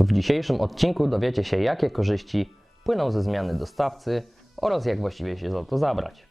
W dzisiejszym odcinku dowiecie się, jakie korzyści płyną ze zmiany dostawcy oraz jak właściwie się za to zabrać.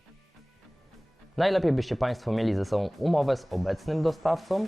Najlepiej byście Państwo mieli ze sobą umowę z obecnym dostawcą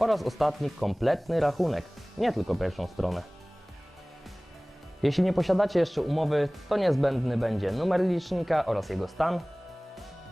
oraz ostatni kompletny rachunek, nie tylko pierwszą stronę. Jeśli nie posiadacie jeszcze umowy, to niezbędny będzie numer licznika oraz jego stan,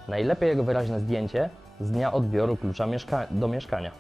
najlepiej jego wyraźne zdjęcie z dnia odbioru klucza mieszka- do mieszkania,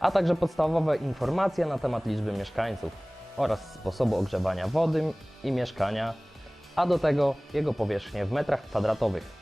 a także podstawowe informacje na temat liczby mieszkańców oraz sposobu ogrzewania wody i mieszkania, a do tego jego powierzchnię w metrach kwadratowych.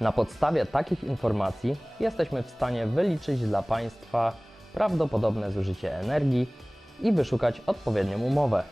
Na podstawie takich informacji jesteśmy w stanie wyliczyć dla Państwa prawdopodobne zużycie energii i wyszukać odpowiednią umowę.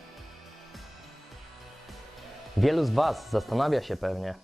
Wielu z Was zastanawia się pewnie,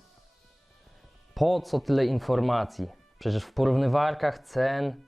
po co tyle informacji? Przecież w porównywarkach cen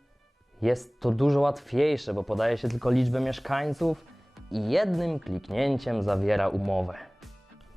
jest to dużo łatwiejsze, bo podaje się tylko liczbę mieszkańców i jednym kliknięciem zawiera umowę.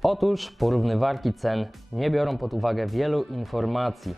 Otóż porównywarki cen nie biorą pod uwagę wielu informacji,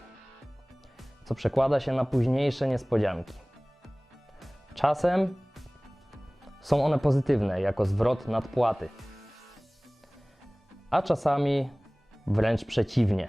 co przekłada się na późniejsze niespodzianki. Czasem są one pozytywne, jako zwrot nadpłaty, a czasami wręcz przeciwnie.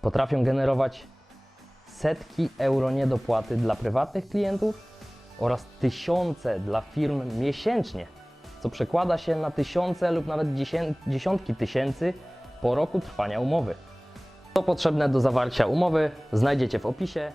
Potrafią generować setki euro niedopłaty dla prywatnych klientów oraz tysiące dla firm miesięcznie, co przekłada się na tysiące lub nawet dziesiątki tysięcy po roku trwania umowy. Co potrzebne do zawarcia umowy znajdziecie w opisie.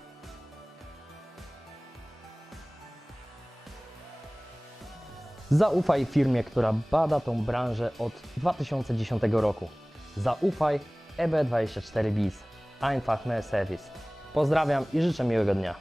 Zaufaj firmie, która bada tą branżę od 2010 roku. Zaufaj E EB24 Bis. Einfach mehr Service. Pozdrawiam i życzę miłego dnia.